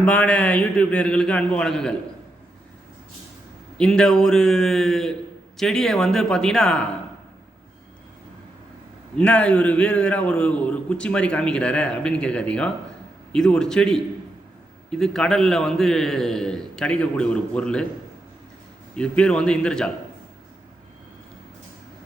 அன்பான யூடியூப் நேர்களுக்கு அன்பு வணக்கங்கள். இந்த ஒரு செடியை வந்து பார்த்தீங்கன்னா என்ன இவர் வேறு வேறாக ஒரு ஒரு குச்சி மாதிரி காமிக்கிறாரு அப்படின்னு கேட்காதீங்க. இது ஒரு செடி. இது கடலில் வந்து கிடைக்கக்கூடிய ஒரு பொருள். இது பேர் வந்து இந்திரஜால்.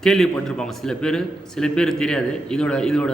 கேள்விப்பட்டிருப்பாங்க சில பேர். சில பேர் தெரியாது. இதோட இதோட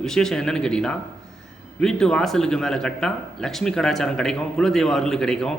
விசேஷம் என்னன்னு கேட்டிங்கன்னா வீட்டு வாசலுக்கு மேலே கட்டினா லக்ஷ்மி கடாச்சாரம் கிடைக்கும் குலதெய்வ அருள் கிடைக்கும்.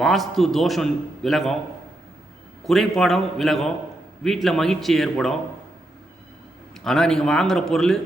வாஸ்து தோஷம் விலகும் குறைபாடம் விலகும் வீட்டில் மகிழ்ச்சி ஏற்படும். ஆனால் நீங்கள் வாங்குகிற பொருள்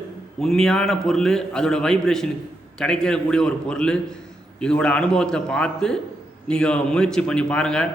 உண்மையான பொருள் அதோட வைப்ரேஷன் கிடைக்கக்கூடிய ஒரு பொருள் இதோட அனுபவத்தை பார்த்து நீங்கள் முயற்சி பண்ணி பாருங்கள்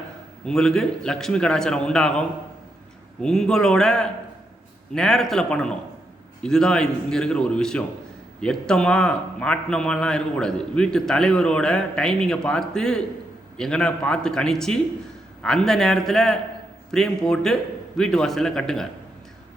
உங்களுக்கு லக்ஷ்மி கடாச்சாரம் உண்டாகும். உங்களோட நேரத்தில் பண்ணணும். இதுதான் இது இங்கே இருக்கிற ஒரு விஷயம். எத்தமாக மாட்டினமாலாம் இருக்கக்கூடாது. வீட்டு தலைவரோட டைமிங்கை பார்த்து எங்கன்னா பார்த்து கணிச்சு அந்த நேரத்தில் ஃப்ரேம் போட்டு வீட்டு வாசலில் கட்டுங்க.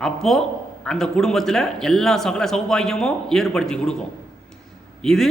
அப்போது அந்த குடும்பத்தில் எல்லா சகல சௌபாகியமும் ஏற்படுத்தி கொடுக்கும். இது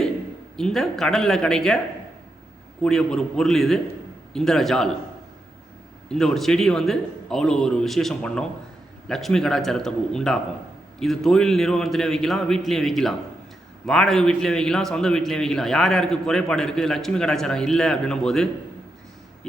இந்த கடலில் கிடைக்க கூடிய ஒரு பொருள் இது இந்திரஜால். இந்த ஒரு செடியை வந்து அவ்வளோ ஒரு விசேஷம் பண்ணோம். லக்ஷ்மி கடாச்சாரத்தை உண்டாக்கும். இது தொழில் நிறுவனத்திலே வைக்கலாம் வீட்லேயும் வைக்கலாம். வாடகை வீட்லேயும் வைக்கலாம் சொந்த வீட்லேயும் வைக்கலாம். யார் யாருக்கு குறைபாடு இருக்குது லட்சுமி கடாச்சாரம் இல்லை அப்படின்னும் போது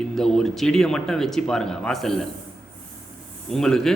இந்த ஒரு செடியை மட்டும் வச்சு பாருங்கள் வாசலில். உங்களுக்கு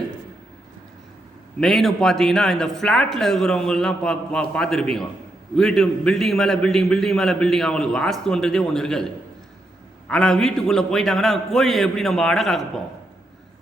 மெயினு பார்த்தீங்கன்னா இந்த ஃப்ளாட்டில் இருக்கிறவங்கெல்லாம் பா பா பார்த்துருப்பீங்க. வீட்டு பில்டிங் மேலே பில்டிங் பில்டிங் மேலே பில்டிங் அவங்களுக்கு வாஸ்துன்றதே ஒன்று இருக்காது. ஆனால் வீட்டுக்குள்ளே போயிட்டாங்கன்னா கோழியை எப்படி நம்ம அடை காக்கப்போம்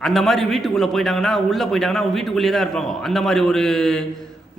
அந்த மாதிரி வீட்டுக்குள்ளே போயிட்டாங்கன்னா உள்ளே போயிட்டாங்கன்னா அவங்க வீட்டுக்குள்ளேயே தான் இருப்பாங்க. அந்த மாதிரி ஒரு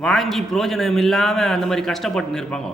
வாங்கி பிரயோஜனம் இல்லாமல் அந்த மாதிரி கஷ்டப்பட்டுன்னு இருப்பாங்க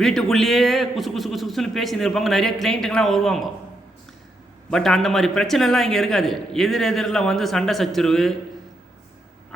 வீட்டுக்குள்ளேயே குசு குசு குசு குசுன்னு பேசின்னு இருப்பாங்க நிறைய கிளைண்ட்டுங்கெல்லாம் வருவாங்க. பட் அந்த மாதிரி பிரச்சனைலாம் இங்கே இருக்காது. எதிர் எதிரில் வந்து சண்டை சச்சரவு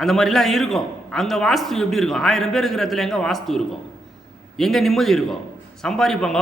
அந்த மாதிரிலாம் இருக்கும். அங்கே வாஸ்து எப்படி இருக்கும்? ஆயிரம் பேர் இருக்கிற இடத்துல எங்கே வாஸ்து இருக்கும்? எங்கே நிம்மதி இருக்கும்? சம்பாதிப்பாங்க.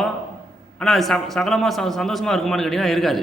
ஆனால் அது ச சகலமாக ச சந்தோஷமாக இருக்குமான்னு கேட்டிங்கன்னா இருக்காது.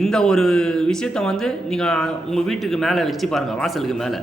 இந்த ஒரு விஷயத்த வந்து நீங்கள் உங்கள் வீட்டுக்கு மேலே வச்சு பாருங்கள் வாசலுக்கு மேலே.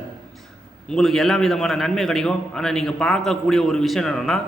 உங்களுக்கு எல்லா விதமான நன்மை கிடைக்கும். ஆனால் நீங்கள் பார்க்கக்கூடிய ஒரு விஷயம் என்னென்னா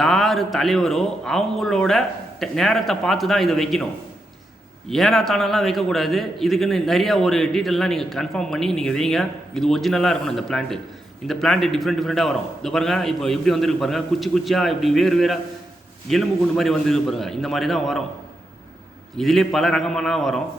யார் தலைவரோ அவங்களோட நேரத்தை பார்த்து தான் இதை வைக்கணும். ஏனா தானெல்லாம் வைக்கக்கூடாது. இதுக்குன்னு நிறையா ஒரு டீட்டெயிலாம் நீங்கள் கன்ஃபார்ம் பண்ணி நீங்கள் வைங்க. இது ஒரிஜினலாக இருக்கணும் இந்த பிளான்ட்டு இந்த பிளான்ட்டு டிஃப்ரெண்ட் டிஃப்ரெண்ட்டாக வரும். இது பாருங்கள் இப்போ எப்படி வந்திருக்கு பாருங்கள் குச்சி குச்சியாக இப்படி வேறு வேறாக எலும்பு குண்டு மாதிரி வந்திருக்கு பாருங்கள் இந்த மாதிரி தான் வரும். இதிலே பல ரகமான வரும்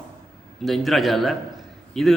இந்த இந்திராஜாவில் இது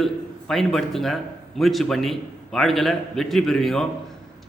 பயன்படுத்துங்க முயற்சி பண்ணி வாழ்க்கையில் வெற்றி பெறுவீங்க.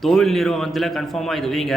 தொழில் நிறுவனத்தில் கன்ஃபார்மாக இது வைங்க.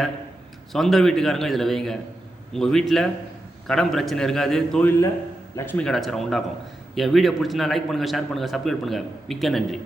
சொந்த வீட்டுக்காரங்க இதில் வைங்க. உங்கள் வீட்டில் கடன் பிரச்சனை இருக்காது தொழிலில் லக்ஷ்மி கடாச்சாரம் உண்டாகும். என் வீடியோ பிடிச்சினா லைக் பண்ணுங்கள் ஷேர் பண்ணுங்கள் சப்ஸ்கிரைப் பண்ணுங்கள் மிக்க நன்றி.